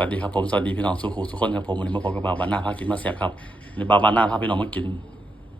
วัสดีครับผมสวัสดีพี่น้องสุขุสุขคนครับผมวันนี้มาพบกับบ่าวบ้านหน้าพากินมาแซ่บครับวันบ่าวบ้านหน้าพาพี่น้องมากิน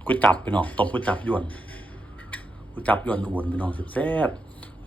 ก๋วยจับพี่น้องต้มก๋วยจับยวนก๋วยจับยวนอุบลพี่น้องแซ่บ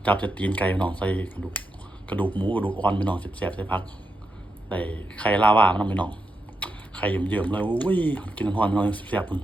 จับจะตีนไก่พี่น้องใส่กระดูกกระดูกหมูกระดูกอ่อนพี่น้องแซ่บใส่ผักใส่ไข่ลาวามันำพี่น้องไข่เยิ้มๆเลยอุ้ยกินหอนพี่น้องแซ่บพุ่น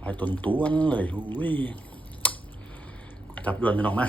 ไอ้ต้นต้วนเลยอุ้ยจับยวนพี่น้องมา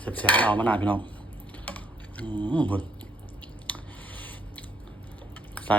แซ่บๆเอามานานพี่น้องอืมพุ่น ส่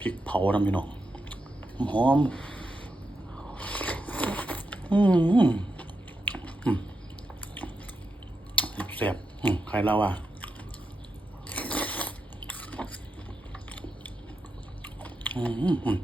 พริกเผาน้ำพี่น้องหอมอืมแซ่บใครเล่าอะอืม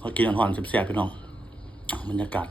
พอกินหอนๆแซ่บๆพี่น้องบรรยากาศ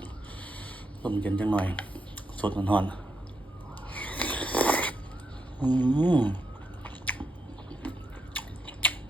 ลมเย็นจังหน่อย สดหอนๆอืม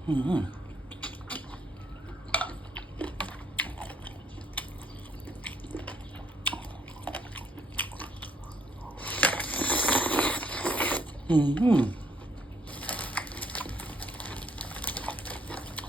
อืมอืม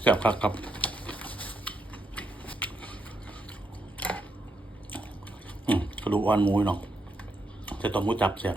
แซ่บครับครับอืมกระดูกอ่อนมูเนาะจะต้มหมูจับแซ่บ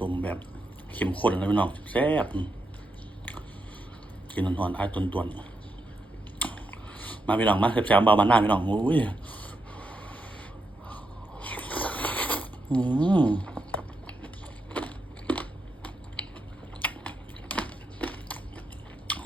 ต้มแบบเข้มข้นเลยพี่น้องแซ่บ กินนอนๆไอ้ตวนมาพี่น้องมาแซ่บๆเบามันหน้าพี่น้องอุ้ยอืม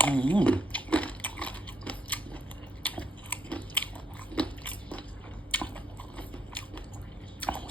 อืม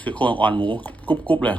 ซี่โครงอ่อนหมูกรุบๆเลย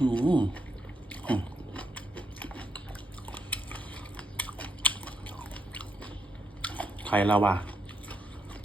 อืม ไทยลาวา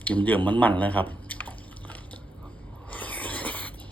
เยี่ยมเยี่ยมมันมันๆเลยครับ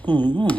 อืมอืม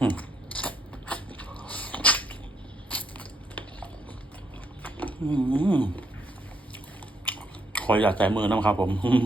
อืมอืมขออยากใจมือน้ำครับผม อืม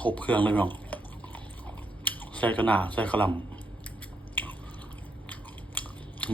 ครบ เครื่องเลยพี่น้องใส่กระนาใส่กระหลำ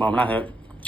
บอมหน้าแท้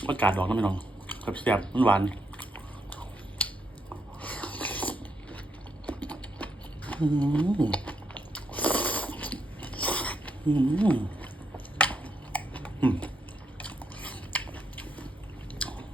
ประกาศดอกนะพี่น้องครับแซ่บมันหวานอืมอืมอืม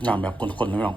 น้ำแบบคนๆนะพี่น้อง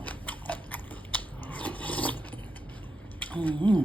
อืม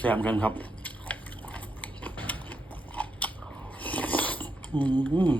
แซ่บๆกันครับ อืม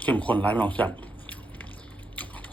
เข้มข้นร้ายไม่ลองแซ่บ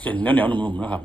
เส้นเหนียวๆหนุ่มๆนะครับ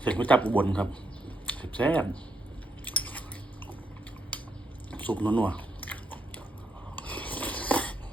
เส้นก๋วยจับอุบลครับแซ่บ สุปนัวๆ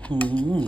อืม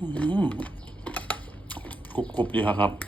อืมกรุบกรุบๆดีครับครับ อื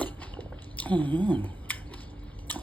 ม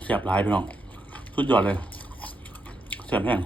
เสียบหลายพี่น้อง สุดยอดเลยเสียบแห้ง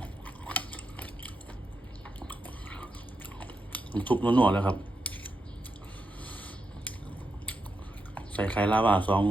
น้ำซุปนัวๆเลยครับ ใส่ไข่ลาวาสอง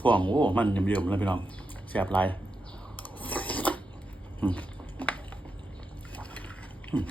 ฟอง โอ้ มันเยิ่มๆเลยพี่น้องเสียบหลาย อืมอืม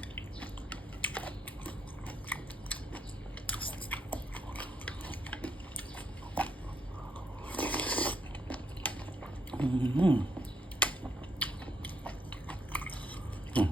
음. 음.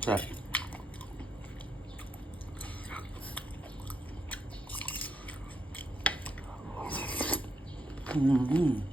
자. 음.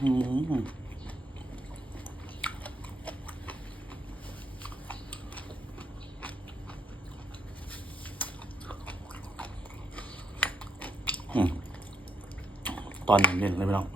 ตอนเน้นเลยพี่น้อง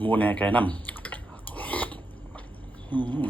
หมูแน่ไก่น้ำอืม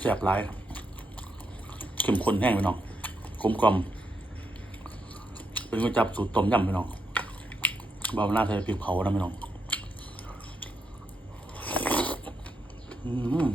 แซ่บหลายเข้มข้นแห้งพี่น้องกลมกลม เป็นก๋วยจับสูตรต้มยำพี่น้องบาวหน้าใส่พริกเผานะพี่น้องอืม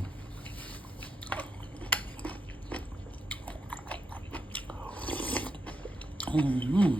อืม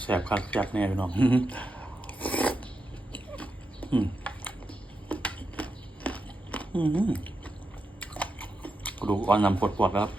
แสบคักแสบแน่พี่น้องอืมอืม ดูอ่อนนำปวดปวดๆครับ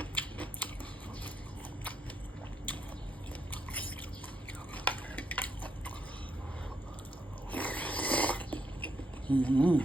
อืม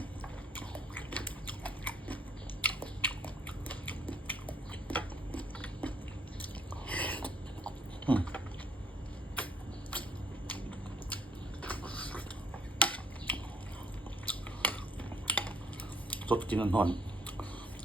สดกินหอน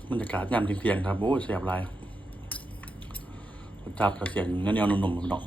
บรรยากาศยามเที่ยงๆครับโอ้ยแสบลายจับกระเสียงเนื้อๆนุ่มๆพี่น้อง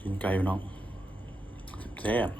กินไก่พี่น้องแซ่บ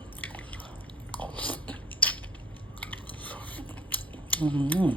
อืม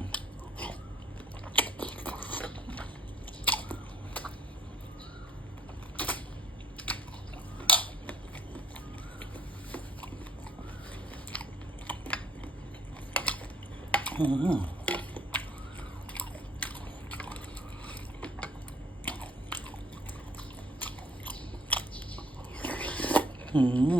เสี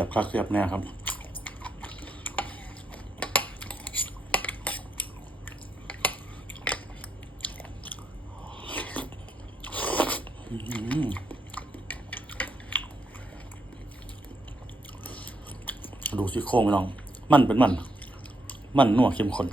ยบคักเสียบแน่ครับดูซี่โครงไปลอง มันเป็นมัน มันนัวเข้มข้น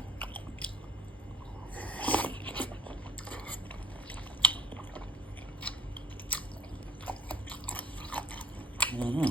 อืม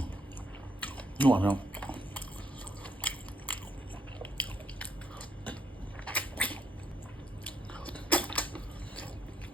นัวเนาะ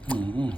อืม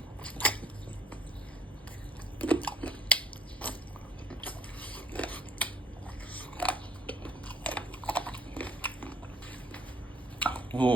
โอ้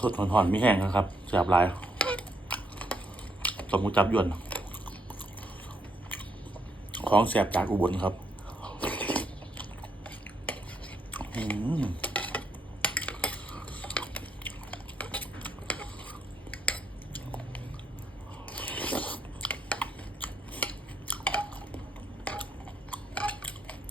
สดหอนๆไม่แห้งนะครับแสบลายสมมุจับยวน ของแสบจากอุบลครับ อืม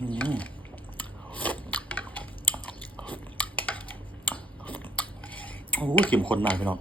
อืมโอ้เข็มข้นมากพี่น้อง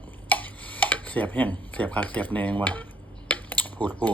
เสียบแห้งเสียบคักเสียบแนงว่ะพูดพูด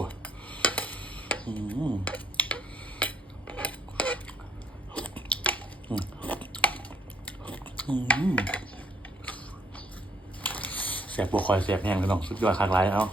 เสียบบัวคอยเสียบแห้งพี่น้องสุดยอดคักไรเอา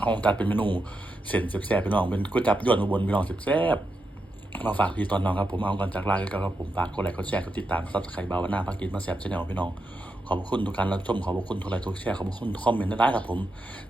เอาจัดเป็นเมนูเส้นเสียบแสบพี่น้องเป็นก๋วยจับยวนอุบลพี่น้องเสียบแสบ มาฝากพี่ตอนน้องครับผมเอากันจากลากันครับผมฝากกดไลค์กดแชร์กดติดตามซับสไครต์บาวน้าพักกินมาแสบชาแนลพี่น้องขอบคุณทุกการรับชมขอบคุณทุกไลค์ทุกแชร์ขอบคุณทุกคอมเมนต์ได้ครับผม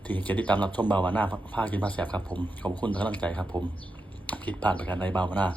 ที่เกียรติดตามรับชมบาวาน่าภาคกินภาแสบครับผมขอบคุณทุกกำลังใจครับผมผิดพลาดประการใดบาวาน่า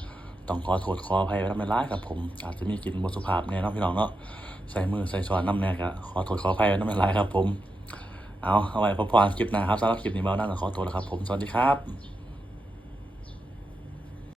ต้องขอโทษขออภัยไว้ทำในร้ายครับผมอาจจะมีกินบทสุภาพแน่นอนพี่น้องเนาะใส่มือใส่ช้อนน้ำแน่ก็ขอโทษขออภัยไว้ทำในร้ายครับผมเอาเอาไว้พอพอคลิปหน้าครับสำหรับคลิปนี้บาวาน่าขอตัวแล้วครับผมสวัสดีครับ